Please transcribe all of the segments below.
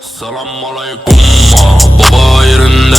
Selam aleyküm baba yerinde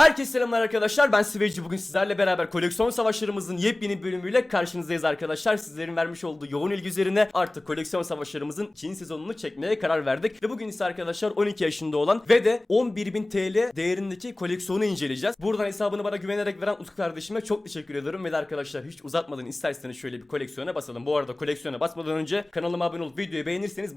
Herkese selamlar arkadaşlar. Ben Sveci bugün sizlerle beraber koleksiyon savaşlarımızın yepyeni bölümüyle karşınızdayız arkadaşlar. Sizlerin vermiş olduğu yoğun ilgi üzerine artık koleksiyon savaşlarımızın ikinci sezonunu çekmeye karar verdik. Ve bugün ise arkadaşlar 12 yaşında olan ve de 11.000 TL değerindeki koleksiyonu inceleyeceğiz. Buradan hesabını bana güvenerek veren Utku kardeşime çok teşekkür ediyorum. Ve de arkadaşlar hiç uzatmadan isterseniz şöyle bir koleksiyona basalım. Bu arada koleksiyona basmadan önce kanalıma abone olup videoyu beğenirseniz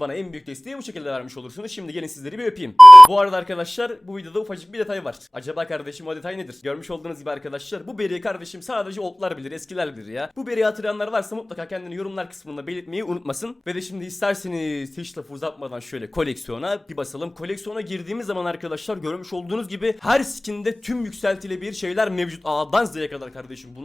bana en büyük desteği bu şekilde vermiş olursunuz. Şimdi gelin sizleri bir öpeyim. Bu arada arkadaşlar bu videoda ufacık bir detay var. Acaba kardeşim o detay nedir? Görmüş olduğunuz gibi arkadaşlar bu beriyi kardeşim sadece oldlar bilir eskiler bilir ya. Bu beriyi hatırlayanlar varsa mutlaka kendini yorumlar kısmında belirtmeyi unutmasın. Ve de şimdi isterseniz hiç lafı uzatmadan şöyle koleksiyona bir basalım. Koleksiyona girdiğimiz zaman arkadaşlar görmüş olduğunuz gibi her skinde tüm yükseltilebilir şeyler mevcut. A'dan Z'ye kadar kardeşim bu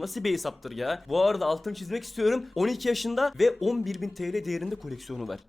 nasıl bir hesaptır ya? Bu arada altını çizmek istiyorum. 12 yaşında ve 11.000 TL değerinde koleksiyonu var.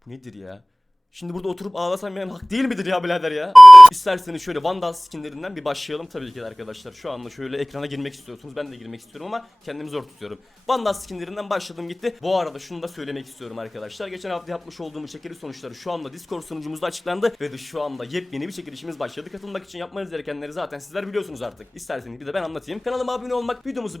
Bu nedir ya? Şimdi burada oturup ağlasam benim hak değil midir ya birader ya? İsterseniz şöyle Vandal skinlerinden bir başlayalım tabii ki arkadaşlar. Şu anda şöyle ekrana girmek istiyorsunuz. Ben de girmek istiyorum ama kendimi zor tutuyorum. Vandal skinlerinden başladım gitti. Bu arada şunu da söylemek istiyorum arkadaşlar. Geçen hafta yapmış olduğumuz çekiliş sonuçları şu anda Discord sunucumuzda açıklandı. Ve de şu anda yepyeni bir çekilişimiz başladı. Katılmak için yapmanız gerekenleri zaten sizler biliyorsunuz artık. İsterseniz bir de ben anlatayım. Kanalıma abone olmak, videomuzu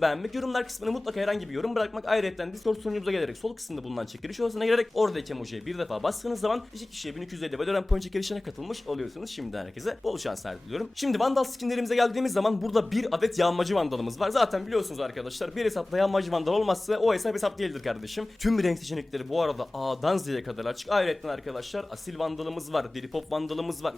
beğenmek, yorumlar kısmına mutlaka herhangi bir yorum bırakmak. Ayrıca Discord sunucumuza gelerek sol kısımda bulunan çekiliş odasına gelerek oradaki emojiye bir defa bastığınız zaman iki kişiye 1250 Valorant Point çekilişine katılmış oluyorsunuz. Şimdiden herkese bol şanslar diliyorum. Şimdi Vandal skinlerimize geldiğimiz zaman burada bir adet yağmacı vandalımız var. Zaten biliyorsunuz arkadaşlar bir hesapta yağmacı vandal olmazsa o hesap hesap değildir kardeşim. Tüm renk seçenekleri bu arada A'dan Z'ye kadar açık. Ayrıca arkadaşlar asil vandalımız var. Dripop vandalımız var.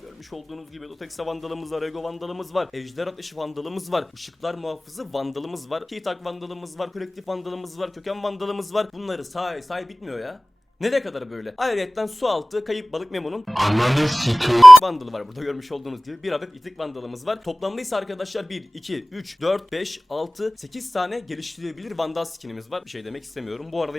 Görmüş olduğunuz gibi Dotexa vandalımız var. Ego vandalımız var. Ejder ateşi vandalımız var. Işıklar muhafızı vandalımız var. Kitak vandalımız var. Kolektif vandalımız var. Köken vandalımız var. Bunları say say bitmiyor ya. Ne kadar böyle? Ayrıca su altı kayıp balık memonun Ananı sikeyim vandalı var burada görmüş olduğunuz gibi. Bir adet itik vandalımız var. Toplamda ise arkadaşlar 1, 2, 3, 4, 5, 6, 8 tane geliştirilebilir vandal skinimiz var. Bir şey demek istemiyorum. Bu arada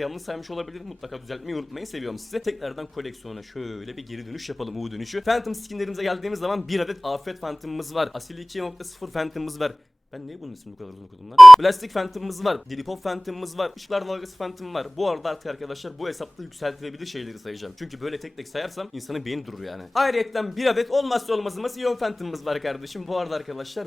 yanlış saymış olabilir. Mutlaka düzeltmeyi unutmayın. Seviyorum sizi. Tekrardan koleksiyona şöyle bir geri dönüş yapalım. U dönüşü. Phantom skinlerimize geldiğimiz zaman bir adet afet phantom'ımız var. Asil 2.0 phantom'ımız var. Ben niye bunun ismini bu kadar uzun okudum lan? Plastik Phantom'ımız var. Dripop Phantom'ımız var. Işıklar dalgası Phantom var. Bu arada artık arkadaşlar bu hesapta yükseltilebilir şeyleri sayacağım. Çünkü böyle tek tek sayarsam insanın beyni durur yani. Ayrıca bir adet olmazsa olmazımız Ion Phantom'ımız var kardeşim. Bu arada arkadaşlar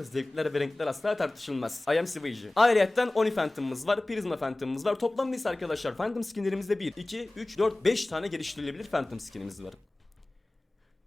zevkler ve renkler asla tartışılmaz. I am Swayze. Ayrıca Oni Phantom'ımız var. Prisma Phantom'ımız var. Toplamda ise arkadaşlar Phantom skinlerimizde 1, 2, 3, 4, 5 tane geliştirilebilir Phantom skinimiz var.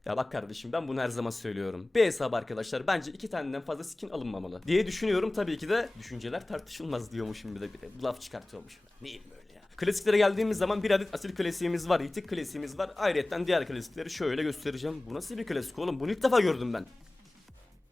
Ya bak kardeşim ben bunu her zaman söylüyorum. Bir hesap arkadaşlar bence iki taneden fazla skin alınmamalı diye düşünüyorum. Tabii ki de düşünceler tartışılmaz diyormuşum bir de bir de laf çıkartıyormuşum. Neyim böyle ya? Klasiklere geldiğimiz zaman bir adet asil klasiğimiz var, yitik klasiğimiz var. Ayrıca diğer klasikleri şöyle göstereceğim. Bu nasıl bir klasik oğlum? Bunu ilk defa gördüm ben.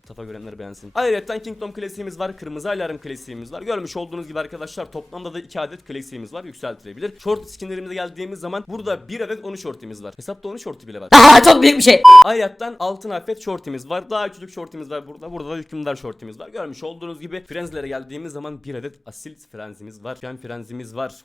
Tafa görenler beğensin. Ayrıca Kingdom klasiğimiz var. Kırmızı alarm klasiğimiz var. Görmüş olduğunuz gibi arkadaşlar toplamda da 2 adet klasiğimiz var. Yükseltilebilir. Short skinlerimize geldiğimiz zaman burada 1 adet 13 shortimiz var. Hesapta 13 shorti bile var. Aha çok büyük bir şey. Ayrıca altın afet shortimiz var. Daha küçük shortimiz var burada. Burada da hükümdar shortimiz var. Görmüş olduğunuz gibi frenzilere geldiğimiz zaman bir adet asil frenzimiz var. Gen frenzimiz var.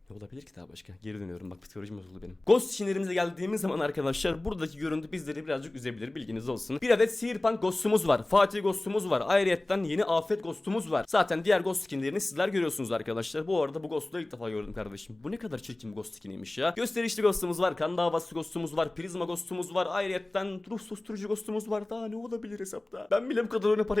Ne olabilir ki daha başka? Geri dönüyorum bak psikolojim bozuldu benim. Ghost skinlerimize geldiğimiz zaman arkadaşlar buradaki görüntü bizleri birazcık üzebilir bilginiz olsun. Bir adet Sihirpunk Ghost'umuz var. Fatih Ghost'umuz var. Ayrıyetten yeni Afet Ghost'umuz var. Zaten diğer Ghost skinlerini sizler görüyorsunuz arkadaşlar. Bu arada bu Ghost'u ilk defa gördüm kardeşim. Bu ne kadar çirkin bir Ghost skiniymiş ya. Gösterişli Ghost'umuz var. Kan davası Ghost'umuz var. Prizma Ghost'umuz var. Ayrıyetten ruh susturucu Ghost'umuz var. Daha ne olabilir hesapta? Ben bile bu kadar oyuna para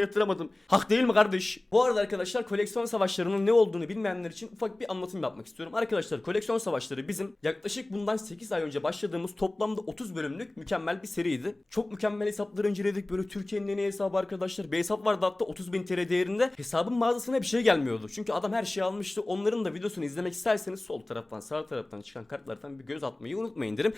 yatıramadım. Hak değil mi kardeş? Bu arada arkadaşlar koleksiyon savaşlarının ne olduğunu bilmeyenler için ufak bir anlatım yapmak istiyorum. Arkadaşlar koleksiyon savaşları bizim yaklaşık bundan 8 ay önce başladığımız toplamda 30 bölümlük mükemmel bir seriydi. Çok mükemmel hesapları inceledik. Böyle Türkiye'nin en iyi hesabı arkadaşlar. Bir hesap vardı hatta 30 bin TL değerinde. Hesabın mağazasına bir şey gelmiyordu. Çünkü adam her şeyi almıştı. Onların da videosunu izlemek isterseniz sol taraftan sağ taraftan çıkan kartlardan bir göz atmayı unutmayın derim.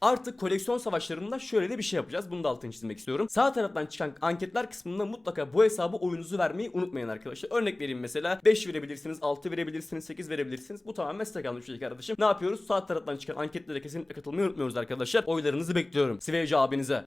Artık koleksiyon savaşlarında şöyle de bir şey yapacağız. Bunu da altını çizmek istiyorum. Sağ taraftan çıkan anketler kısmında mutlaka bu hesabı oyunuzu vermeyi unutmayın arkadaşlar. Örnek vereyim mesela 5 verebilirsiniz, 6 verebilirsiniz, 8 verebilirsiniz. Bu tamamen size kalmış bir şey kardeşim. Ne yapıyoruz? Sağ taraftan çıkan anketlere kesinlikle katılmayı unutmuyoruz arkadaşlar. Oylarınızı bekliyorum. Sveci abinize.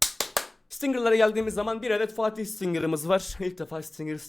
Stinger'lara geldiğimiz zaman bir adet Fatih Stinger'ımız var. İlk defa Stinger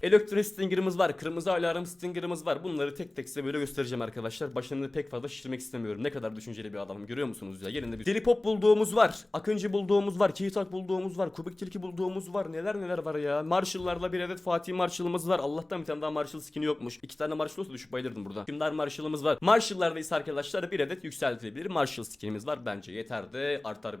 Elektro Stinger'ımız var. Kırmızı alarm Stinger'ımız var. Bunları tek tek size böyle göstereceğim arkadaşlar. Başını pek fazla şişirmek istemiyorum. Ne kadar düşünceli bir adamım görüyor musunuz ya? Yerinde bir Deli Pop bulduğumuz var. Akıncı bulduğumuz var. Keytak bulduğumuz var. Kubik Tilki bulduğumuz var. Neler neler var ya. Marshall'larla bir adet Fatih Marshall'ımız var. Allah'tan bir tane daha Marshall skin'i yokmuş. İki tane Marshall olsa düşüp bayılırdım burada. Kimler Marshall'ımız var. Marshall'larda ise arkadaşlar bir adet yükseltilebilir Marshall skin'imiz var. Bence yeter de artar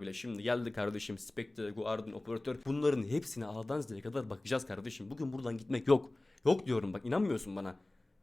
bile. Şimdi geldi kardeşim Spectre, Guardian, Operatör. Bunların hepsine A'dan Z'ye kadar bakacağız kardeşim. Bugün buradan gitmek yok. Yok diyorum bak inanmıyorsun bana.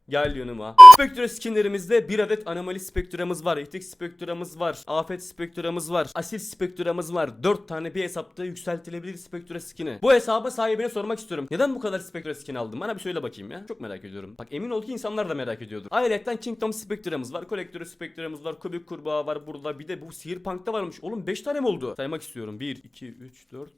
Gel yanıma. Spectre skinlerimizde bir adet anomali spektramız var. Etik spektramız var. Afet spektramız var. Asil spektramız var. 4 tane bir hesapta yükseltilebilir spektra skini. Bu hesaba sahibine sormak istiyorum. Neden bu kadar spektra skin aldın? Bana bir söyle bakayım ya. Çok merak ediyorum. Bak emin ol ki insanlar da merak ediyordur. Ayrıca Kingdom spektramız var. Kolektörü spektramız var. Kubik kurbağa var burada. Bir de bu sihir punk'ta varmış. Oğlum 5 tane mi oldu? Saymak istiyorum. 1, 2, 3, 4,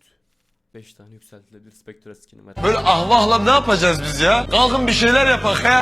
5 tane yükseltilebilir spektra skini var. Böyle ahvahla ne yapacağız biz ya? Kalkın bir şeyler yapak ya.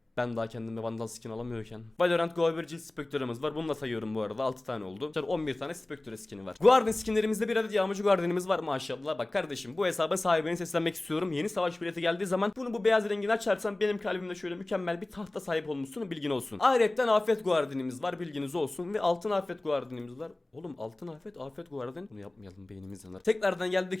Ben daha kendime Vandal skin alamıyorken. Valorant Govercil Spectre'ımız var. Bunu da sayıyorum bu arada. 6 tane oldu. Sonra 11 tane Spectre skin'i var. Guardian skinlerimizde bir adet yağmacı Guardian'ımız var maşallah. Bak kardeşim bu hesaba sahibine seslenmek istiyorum. Yeni savaş bileti geldiği zaman bunu bu beyaz rengine açarsan benim kalbimde şöyle mükemmel bir tahta sahip olmuşsun bilgin olsun. Ayrıca Afet Guardian'imiz var bilginiz olsun. Ve altın Afet Guardian'imiz var. Oğlum altın Afet Afet Guardian. Bunu yapmayalım beynimiz yanar. Tekrardan geldik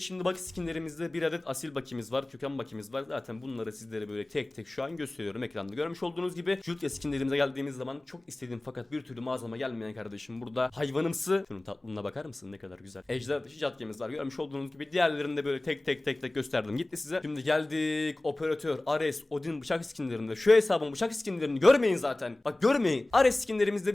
şimdi bak skinlerimizde bir adet asil bakimiz var. Köken bakimiz var. Zaten bunları sizlere böyle tek tek şu an gösteriyorum ekranda. Görmüş olduğunuz gibi Jutya skinlerimize geldiğimiz zaman çok istediğim fakat bir türlü mağazama gelmeyen kardeşim burada hayvanımsı. Şunun tatlılığına bakar mısın ne kadar güzel. Ejder dışı catkemiz var. Görmüş olduğunuz gibi diğerlerini de böyle tek tek tek tek gösterdim. Gitti size. Şimdi geldik operatör, Ares, Odin bıçak skinlerinde. Şu hesabın bıçak skinlerini görmeyin zaten. Bak görmeyin. Ares skinlerimizde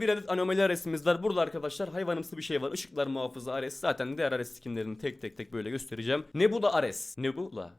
bir adet anomali Ares'imiz var. Burada arkadaşlar hayvanımsı bir şey var. Işıklar muhafızı Ares. Zaten diğer Ares skinlerini tek tek tek böyle göstereceğim. Ne bu da Ares? Ne bu la?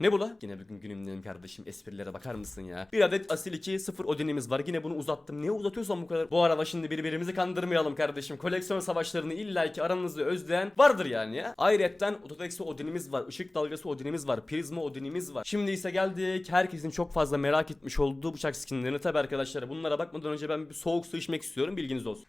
Ne bu la? Yine bugün günümdeyim kardeşim. Esprilere bakar mısın ya? Bir adet Asil 2 0 Odin'imiz var. Yine bunu uzattım. Niye uzatıyorsam bu kadar? Bu arada şimdi birbirimizi kandırmayalım kardeşim. Koleksiyon savaşlarını illaki aranızda özleyen vardır yani ya. Ayrıca Ototex Odin'imiz var. Işık dalgası Odin'imiz var. Prizma Odin'imiz var. Şimdi ise geldik. Herkesin çok fazla merak etmiş olduğu bıçak skinlerini. Tabi arkadaşlar bunlara bakmadan önce ben bir soğuk su içmek istiyorum. Bilginiz olsun.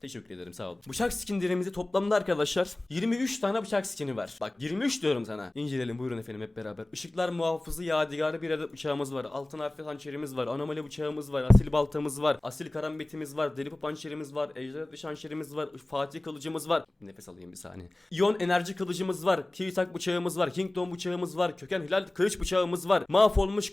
Teşekkür ederim sağ olun. Bıçak skinlerimizi toplamda arkadaşlar 23 tane bıçak skini var. Bak 23 diyorum sana. İnceleyelim buyurun efendim hep beraber. Işıklar muhafızı yadigarı bir adet bıçağımız var. Altın harfli hançerimiz var. Anomali bıçağımız var. Asil baltamız var. Asil karambetimiz var. Deli pop hançerimiz var. Ejderhatlı hançerimiz var. Fatih kılıcımız var. Nefes alayım bir saniye. İyon enerji kılıcımız var. Kiwitak bıçağımız var. Kingdom bıçağımız var. Köken hilal kılıç bıçağımız var. Mahvolmuş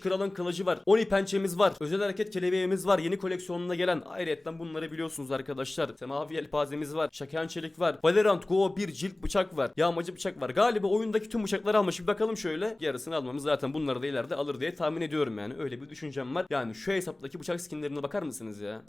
kralın kılıcı var. Oni pençemiz var. Özel hareket kelebeğimiz var. Yeni koleksiyonuna gelen. Ayrıca bunları biliyorsunuz arkadaşlar. Semavi yelpazemiz var. Şakan çelik var. Valorant Go 1 cilt bıçak var. Yağmacı bıçak var. Galiba oyundaki tüm bıçakları almış. Bir bakalım şöyle. Yarısını almamız zaten bunları da ileride alır diye tahmin ediyorum yani. Öyle bir düşüncem var. Yani şu hesaptaki bıçak skinlerine bakar mısınız ya?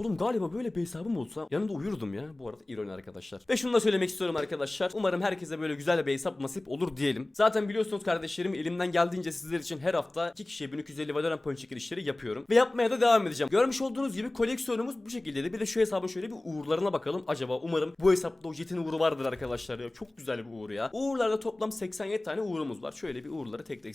Oğlum galiba böyle bir hesabım olsa yanında uyurdum ya. Bu arada ironi arkadaşlar. Ve şunu da söylemek istiyorum arkadaşlar. Umarım herkese böyle güzel bir hesap nasip olur diyelim. Zaten biliyorsunuz kardeşlerim elimden geldiğince sizler için her hafta 2 kişiye 1250 Valorant point çekilişleri yapıyorum. Ve yapmaya da devam edeceğim. Görmüş olduğunuz gibi koleksiyonumuz bu şekildeydi. Bir de şu hesabın şöyle bir uğurlarına bakalım. Acaba umarım bu hesapta o jetin uğuru vardır arkadaşlar ya. Çok güzel bir uğur ya. Uğurlarda toplam 87 tane uğurumuz var. Şöyle bir uğurları tek tek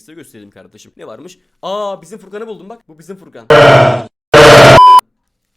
size gösterelim kardeşim. Ne varmış? Aa bizim Furkan'ı buldum bak. Bu bizim Furkan.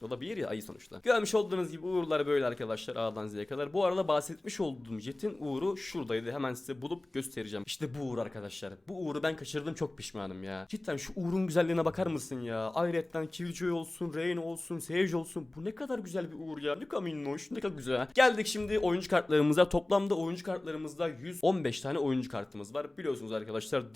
O da bir ya ayı sonuçta. Görmüş olduğunuz gibi uğurlar böyle arkadaşlar A'dan Z'ye kadar. Bu arada bahsetmiş olduğum jetin uğuru şuradaydı. Hemen size bulup göstereceğim. İşte bu uğur arkadaşlar. Bu uğuru ben kaçırdım çok pişmanım ya. Cidden şu uğurun güzelliğine bakar mısın ya? Ayrıca Killjoy olsun, Rain olsun, Sage olsun. Bu ne kadar güzel bir uğur ya. Ne kadar ne kadar güzel. Geldik şimdi oyuncu kartlarımıza. Toplamda oyuncu kartlarımızda 115 tane oyuncu kartımız var. Biliyorsunuz arkadaşlar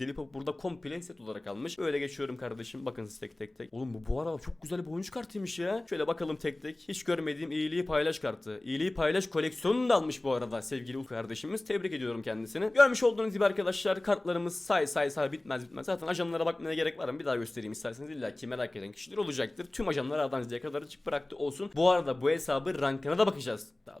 Deli Pop burada komple set olarak almış. Öyle geçiyorum kardeşim. Bakın tek tek tek. Oğlum bu bu arada çok güzel bir oyuncu kartıymış ya. Şöyle bakalım tek tek. Hiç görmediğim iyiliği paylaş kartı. İyiliği paylaş koleksiyonunu da almış bu arada sevgili Ufuk kardeşimiz. Tebrik ediyorum kendisini. Görmüş olduğunuz gibi arkadaşlar kartlarımız say say say bitmez bitmez. Zaten ajanlara bakmaya gerek var mı? Bir daha göstereyim isterseniz. İlla ki merak eden kişiler olacaktır. Tüm ajanlar A'dan Z'ye kadar açık bıraktı olsun. Bu arada bu hesabı rankına da bakacağız. Daha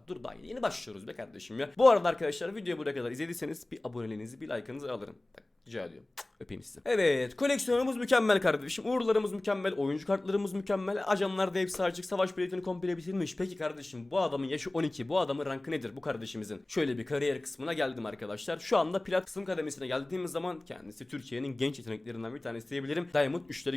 dur daha yeni başlıyoruz be kardeşim ya. Bu arada arkadaşlar videoyu buraya kadar izlediyseniz bir aboneliğinizi bir like'ınızı alırım. Bak Rica ediyorum. Öpeyim sizi. Evet koleksiyonumuz mükemmel kardeşim. Uğurlarımız mükemmel. Oyuncu kartlarımız mükemmel. Ajanlar da hepsi açık. Savaş biletini komple bitirmiş. Peki kardeşim bu adamın yaşı 12. Bu adamın rankı nedir bu kardeşimizin? Şöyle bir kariyer kısmına geldim arkadaşlar. Şu anda plat kısım kademesine geldiğimiz zaman kendisi Türkiye'nin genç yeteneklerinden bir tanesi diyebilirim. Diamond 3'leri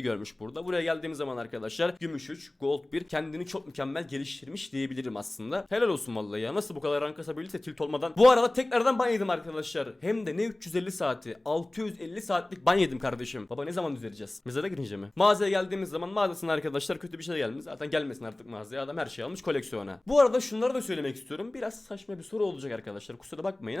görmüş burada. Buraya geldiğimiz zaman arkadaşlar gümüş 3, gold 1 kendini çok mükemmel geliştirmiş diyebilirim aslında. Helal olsun vallahi ya. Nasıl bu kadar rank kasabilirse tilt olmadan. Bu arada tekrardan ban arkadaşlar. Hem de ne 350 saati 650 saatlik ban yedim kardeşim. Baba ne zaman düzeleceğiz? Mezara girince mi? Mağazaya geldiğimiz zaman mağazasına arkadaşlar kötü bir şey gelmiş. Zaten gelmesin artık mağazaya. Adam her şeyi almış koleksiyona. Bu arada şunları da söylemek istiyorum. Biraz saçma bir soru olacak arkadaşlar. Kusura bakmayın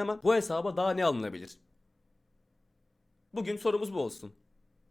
ama bu hesaba daha ne alınabilir? Bugün sorumuz bu olsun.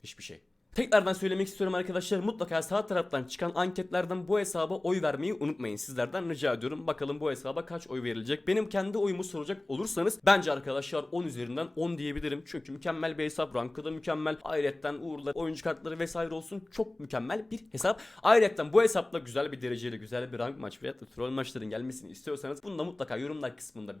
Hiçbir şey. Tekrardan söylemek istiyorum arkadaşlar mutlaka sağ taraftan çıkan anketlerden bu hesaba oy vermeyi unutmayın. Sizlerden rica ediyorum. Bakalım bu hesaba kaç oy verilecek. Benim kendi oyumu soracak olursanız bence arkadaşlar 10 üzerinden 10 diyebilirim. Çünkü mükemmel bir hesap. Rankı da mükemmel. Ayrıca uğurlar, oyuncu kartları vesaire olsun. Çok mükemmel bir hesap. Ayrıca bu hesapla güzel bir dereceyle güzel bir rank maç veya troll maçların gelmesini istiyorsanız bunu da mutlaka yorumlar kısmında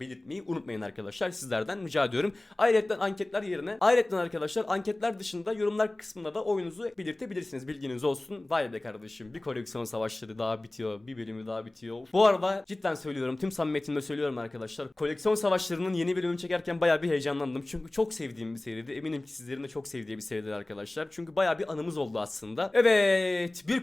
belirtmeyi unutmayın arkadaşlar. Sizlerden rica ediyorum. Ayrıca anketler yerine ayrıca arkadaşlar anketler dışında yorumlar kısmında da oyunuzu belirtebilirsiniz. Bilginiz olsun. Vay be kardeşim bir koleksiyon savaşları daha bitiyor. Bir bölümü daha bitiyor. Bu arada cidden söylüyorum. Tüm samimiyetimle söylüyorum arkadaşlar. Koleksiyon savaşlarının yeni bölümünü çekerken baya bir heyecanlandım. Çünkü çok sevdiğim bir seriydi. Eminim ki sizlerin de çok sevdiği bir seridir arkadaşlar. Çünkü baya bir anımız oldu aslında. Evet. Bir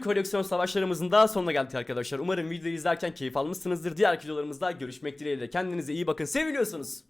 koleksiyon savaşlarımızın daha sonuna geldik arkadaşlar. Umarım videoyu izlerken keyif almışsınızdır. Diğer videolarımızda görüşmek dileğiyle. Kendinize iyi bakın. Seviliyorsunuz.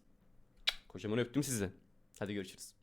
Kocaman öptüm sizi. Hadi görüşürüz.